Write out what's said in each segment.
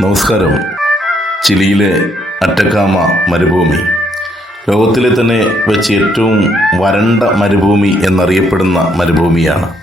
നമസ്കാരം. ചിലിയിലെ അറ്റക്കാമ മരുഭൂമി. ലോകത്തിലെ തന്നെ വെച്ച് ഏറ്റവും വരണ്ട മരുഭൂമി എന്നറിയപ്പെടുന്ന മരുഭൂമിയാണ്.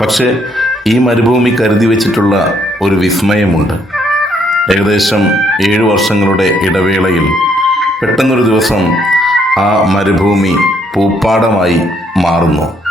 പക്ഷേ ഈ മരുഭൂമി കരുതി വെച്ചിട്ടുള്ള ഒരു വിസ്മയമുണ്ട്. ഏകദേശം ഏഴ് വർഷങ്ങളുടെ ഇടവേളയിൽ പെട്ടെന്നൊരു ദിവസം ആ മരുഭൂമി പൂപ്പാടമായി മാറുന്നു.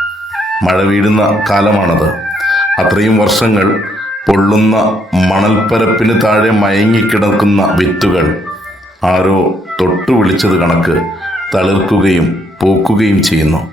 മഴ വീഴുന്ന കാലമാണത്. അത്രയും വർഷങ്ങൾ പൊള്ളുന്ന മണൽപ്പരപ്പിന് താഴെ മയങ്ങിക്കിടക്കുന്ന വിത്തുകൾ ആരോ തൊട്ടു വിളിച്ചത് കണക്ക് തളിർക്കുകയും പൂക്കുകയും ചെയ്യുന്നു.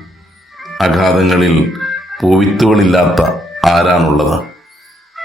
അഗാധങ്ങളിൽ പൂവിത്തുകളില്ലാത്ത ആരാണുള്ളത്?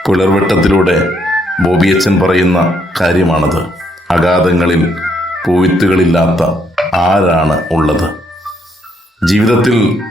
പുലർവെട്ടത്തിലൂടെ ബോബിയച്ചൻ പറയുന്ന കാര്യമാണത്. അഗാധങ്ങളിൽ പൂവിത്തുകളില്ലാത്ത ആരാണ് ഉള്ളത്? ജീവിതത്തിൽ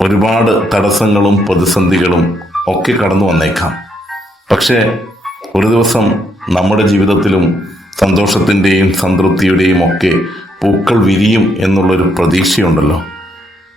ഒരുപാട് തടസ്സങ്ങളും പ്രതിസന്ധികളും ഒക്കെ കടന്നു വന്നേക്കാം. പക്ഷേ ഒരു ദിവസം നമ്മുടെ ജീവിതത്തിലും സന്തോഷത്തിന്റെയും സംതൃപ്തിയുടെയും ഒക്കെ പൂക്കൾ വിരിയും എന്നുള്ളൊരു പ്രതീക്ഷയുണ്ടല്ലോ.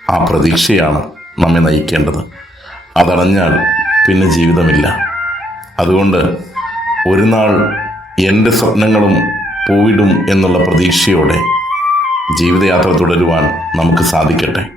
ആ പ്രതീക്ഷയാണ് നമ്മെ നയിക്കേണ്ടത്. അതടഞ്ഞാൽ പിന്നെ ജീവിതമില്ല. അതുകൊണ്ട് ഒരു നാൾ എന്റെ സ്വപ്നങ്ങളും പൂവിടും എന്നുള്ള പ്രതീക്ഷയോടെ ജീവിതയാത്ര തുടരുവാൻ നമുക്ക് സാധിക്കട്ടെ.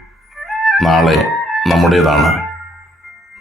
നാളെ നമ്മുടേതാണ്.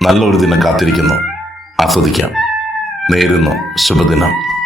നല്ലൊരു ദിനം കാത്തിരിക്കുന്നു. ആസ്വദിക്കാം. നേരുന്നു. ശുഭദിനം.